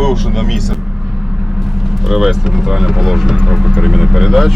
прибувши до місця, привести в нейтральне положення кропки переміни передач.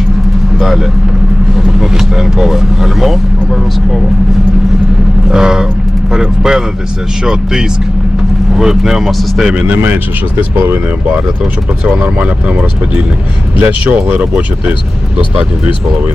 Далі вмикнути стоянкове гальмо обов'язково. Е, Впевнитися, що тиск в пневмосистемі не менше 6,5 бар, для того, щоб працював нормально пневморозподільник. Для щогли робочий тиск достатньо 2,5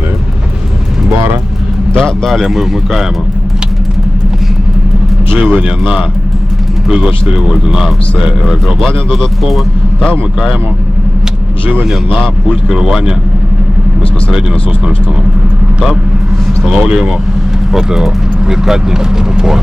бара. Та далі ми вмикаємо живлення на плюс 24 вольти на все електрообладнання додаткове та вмикаємо живлення на пульт керування безпосередньо насосною установкою. Та встановлюємо противовідкатні опори.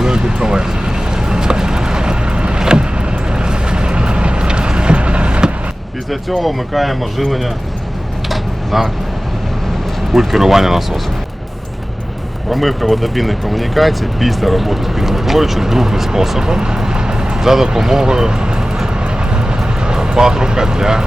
Та встановлюємо. Після цього вмикаємо живлення на пульт керування насосом. Промивка водобійних комунікацій після роботи з піновидвоюючим другим способом за допомогою патрубка для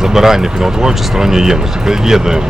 забирання піновидвоюючої сторонньої ємності. Під'єднуємо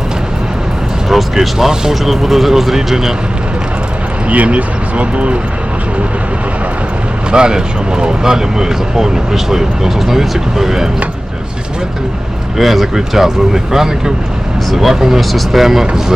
жорсткий шланг, тому що тут буде розрідження, ємність з водою. в нашому така. Далі що ми робимо? Далі ми заповнюємо, прийшли до відсіку, перевіряємо закриття всіх вентилів, перевіряємо закриття зливних краників з вакуумної системи, з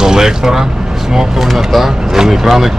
колектора смоктування та зливний краник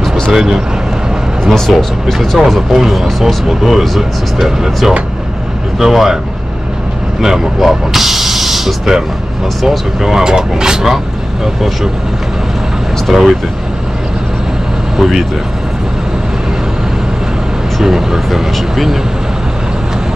безпосередньо з насосом. Після цього заповнюємо насос водою з цистерни. Для цього відкриваємо пневмоклапан цистерна насос, відкриваємо вакуумний кран для того, щоб стравити повітря. Чуємо характерне шипіння.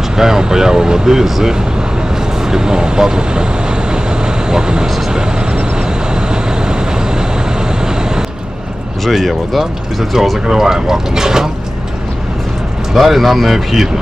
Чекаємо появи води з вхідного патрубка вакуумної системи. Вже є вода. Після цього закриваємо вакуумний кран. Далі нам необхідно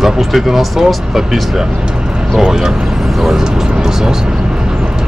запустити насос та після того, як давай запустимо насос,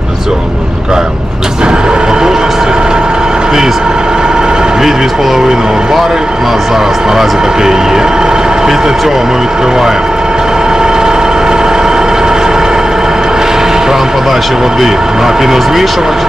для цього ми вмикаємо пристрій потужності, тиск 2-2,5 бари. У нас зараз наразі таке і є. Після цього ми відкриваємо кран подачі води на пінозмішувач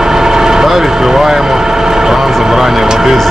та відкриваємо кран забирання води з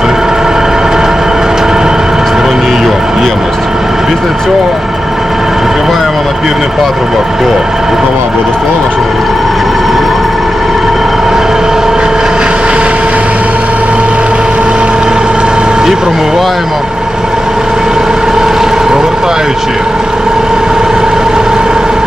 сторонньої ємності. Після цього відкриваємо напірний патрубок до рукава водостола нашого і промиваємо, провертаючи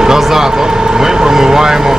дозатор, ми промиваємо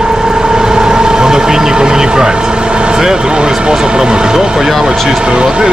водопінні комунікації. Це другий спосіб промивки. До появи чистої води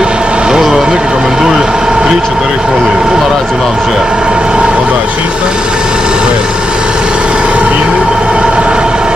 заводовник рекомендує 3-4 хвилини. Ну, наразі у нас вже вода чиста, без піни.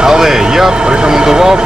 Але я б рекомендував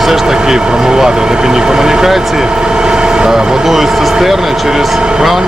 все ж таки промивати водопінні комунікації водою з цистерни через кран.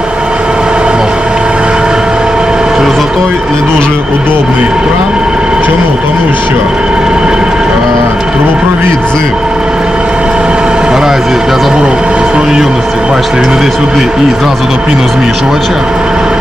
Через отой не дуже удобний кран. Чому? Тому що е, трубопровід з наразі для забору своєї ємності, бачите, він іде сюди і зразу до пінозмішувача.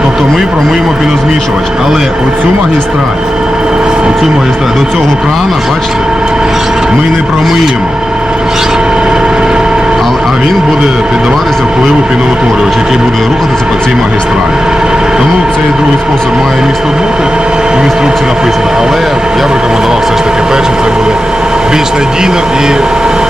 Тобто ми промиємо пінозмішувач. Але оцю магістраль, оцю магістраль до цього крана, бачите, ми не промиємо. Він буде піддаватися впливу піноутворювач, який буде рухатися по цій магістралі. Тому цей другий спосіб має місто бути, в інструкції написано, але я б рекомендував все ж таки першим, це буде більш надійно і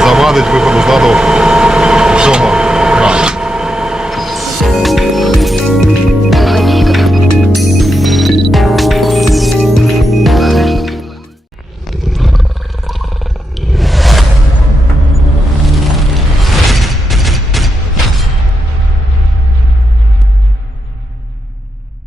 завадить виходу з ладу